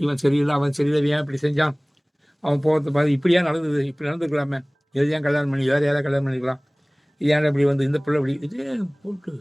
இவன் சரியில்லை அவன் சரியில்லை ஏன் இப்படி செஞ்சான்? அவன் போகிறது பார்த்து இப்படியா நடந்தது? இப்படி நடந்துக்கலாமே எது ஏன் கல்யாணம் பண்ணி வேறு யாராவது கல்யாணம் பண்ணிக்கலாம். ஏன் இப்படி வந்து இந்த பிள்ளை இப்படி இதே போட்டு?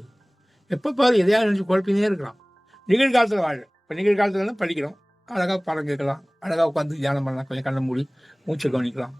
எப்போ பாரு எதையாவது நினச்சி குழப்பினே இருக்கலாம் நிகழ்காலத்தில் வாழ். இப்போ நிகழ்காலத்துலலாம் படிக்கிறோம். அழகாக பாடம் கேட்கலாம். அழகாக உட்காந்து தியானம் பண்ணலாம். கொஞ்சம் கண்ணை மூடி மூச்சை கவனிக்கலாம்.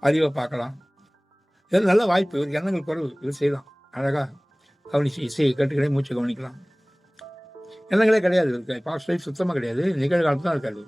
அறிவை பார்க்கலாம். இது நல்ல வாய்ப்பு. இவருக்கு எண்ணங்கள் குறைவு. இது செய்யலாம். அழகாக கவனிச்சு இசையை கேட்டுக்கிட்டே மூச்சை கவனிக்கலாம். எண்ணங்களே கிடையாது. பாஸ்ட் லைஃப் சுத்தமாக கிடையாது. நிகழ்காலத்து தான் இருக்காது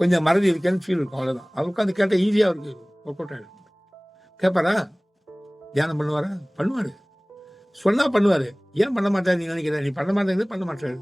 கொஞ்சம் மறதி இருக்கேன்னு ஃபீல் இருக்கும். அவ்வளோதான் அவர் உட்காந்து கேட்டால் ஈஸியாக இருக்கு ஒர்க் அவுட் ஆகிடும் கேட்பாரா தியானம் பண்ணுவாரா? பண்ணுவார். சொன்னால் பண்ணுவார். ஏன் பண்ண மாட்டார் நீ நினைக்கிற? நீ பண்ண மாட்டேங்குது பண்ண மாட்டாரு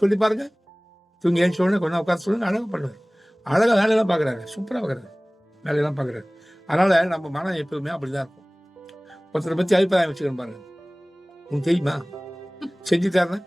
சொல்லி பாருங்க. தூங்கி ஏன் உடனே கொஞ்சம் உட்காந்து சொல்லுங்க அழகாக பண்ணுவார். அழகாக வேலையெல்லாம் பார்க்குறாரு சூப்பராக பார்க்குறாரு வேலையெல்லாம் பார்க்குறாரு அதனால் நம்ம மனம் எப்பவுமே அப்படி தான் இருக்கும். ஒருத்தரை பற்றி அபிப்பிராயம் வச்சுக்கணும் பாருங்க. உங்களுக்கு தெரியுமா? செஞ்சு தரேன்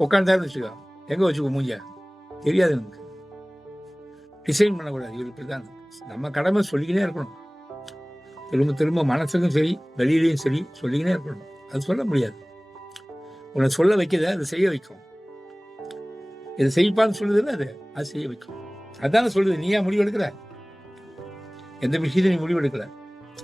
உட்காந்தாருன்னு வச்சுக்கோ எங்கே வச்சுக்கோ மூஞ்ச தெரியாது எனக்கு டிசைன் பண்ணக்கூடாது இவர் இப்படி தான் நம்ம கடமை சொல்லிக்கினே இருக்கணும் திரும்ப திரும்ப மனசுக்கும் சரி வெளியிலையும் சரி சொல்லிக்கினே இருக்கணும் அது சொல்ல முடியாது உன்னை சொல்ல வைக்கிறத அதை செய்ய வைக்கும் இது செய்ப்பான்னு சொல்லுதுல்ல அது அது செய்ய வைக்கும் அதானே சொல்லுது நீ ஏன் முடிவு எடுக்கிற எந்த விஷயத்தையும் நீ முடிவு எடுக்கல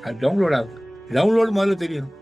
அது டவுன்லோட் ஆகும் டவுன்லோடு முதல்ல தெரியணும்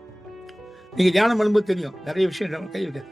நீங்கள் தியானம் பண்ணும்போது தெரியும். நிறைய விஷயம் கை வைக்காது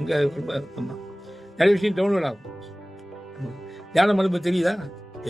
இங்கே ஆமாம் நிறைய விஷயம் டவுன்லோட் ஆகும். தியானம் பண்ணும்போது தெரியுதா?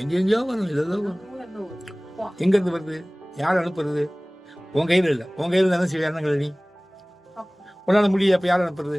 எங்கெங்கேயோ வரும் ஏதோ வரும். எங்கேருந்து வருது? யார் அனுப்புறது? உன் கையில் இல்லை. உன் கையில் தானே செய்ய எண்ணங்கள் நீ. உன்னால் முடியல அப்போ யார் அனுப்புறது?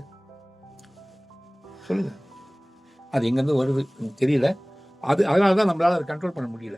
சொல்லுங்க. அது எங்கேருந்து வருது? தெரியல. அது அதனால தான் நம்மளால் அதை கண்ட்ரோல் பண்ண முடியல.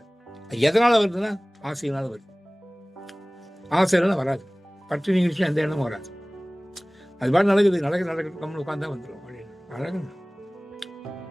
எதனால் வருதுன்னா ஆசையினால் வருது. ஆசையிலாம் வராது. பட்டு நிகழ்ச்சி எந்த எண்ணமும் வராது. அது பாட்டு நடக்குது நடக்க நடக்கிறது கம்மி உட்காந்தா வந்துடும் அழகு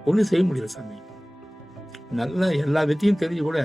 ஒன்றும் செய்ய முடியல சாமி. நல்ல எல்லா வித்தையும் தெரிஞ்சு கூட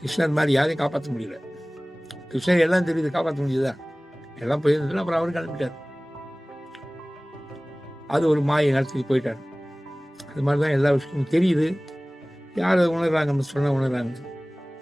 கிருஷ்ணர் மாதிரி யாரையும் காப்பாற்ற முடியல. கிருஷ்ணர் எல்லாம் தெரியுது காப்பாற்ற முடியுதா? எல்லாம் போயிருந்ததுல அப்புறம் அவரும் கிளம்பிட்டார். அது ஒரு மாயை நடத்திட்டு போயிட்டார். அது மாதிரி தான் எல்லா விஷயமும் தெரியுது. யார் உணர்றாங்கன்னு சொன்ன உணர்றாங்க.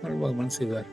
ரொம்ப மனசு செய்வார்.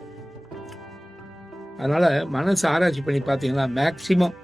அதனால் மனசு ஆராய்ச்சி பண்ணி பார்த்தீங்கன்னா மேக்சிமம்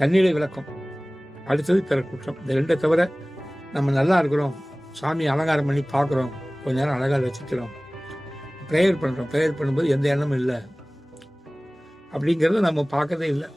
தண்ணீரை விளக்கம். அடுத்தது பிற குற்றம் இந்த ரெண்டை தவிர நம்ம நல்லா இருக்கிறோம். சாமி அலங்காரம் பண்ணி பார்க்குறோம். கொஞ்ச நேரம் அழகாக வச்சுக்கிறோம் ப்ரேயர் பண்ணுறோம் ப்ரேயர் பண்ணும்போது எந்த எண்ணமும் இல்லை. அப்படிங்கிறத நம்ம பார்க்கறதே இல்லை.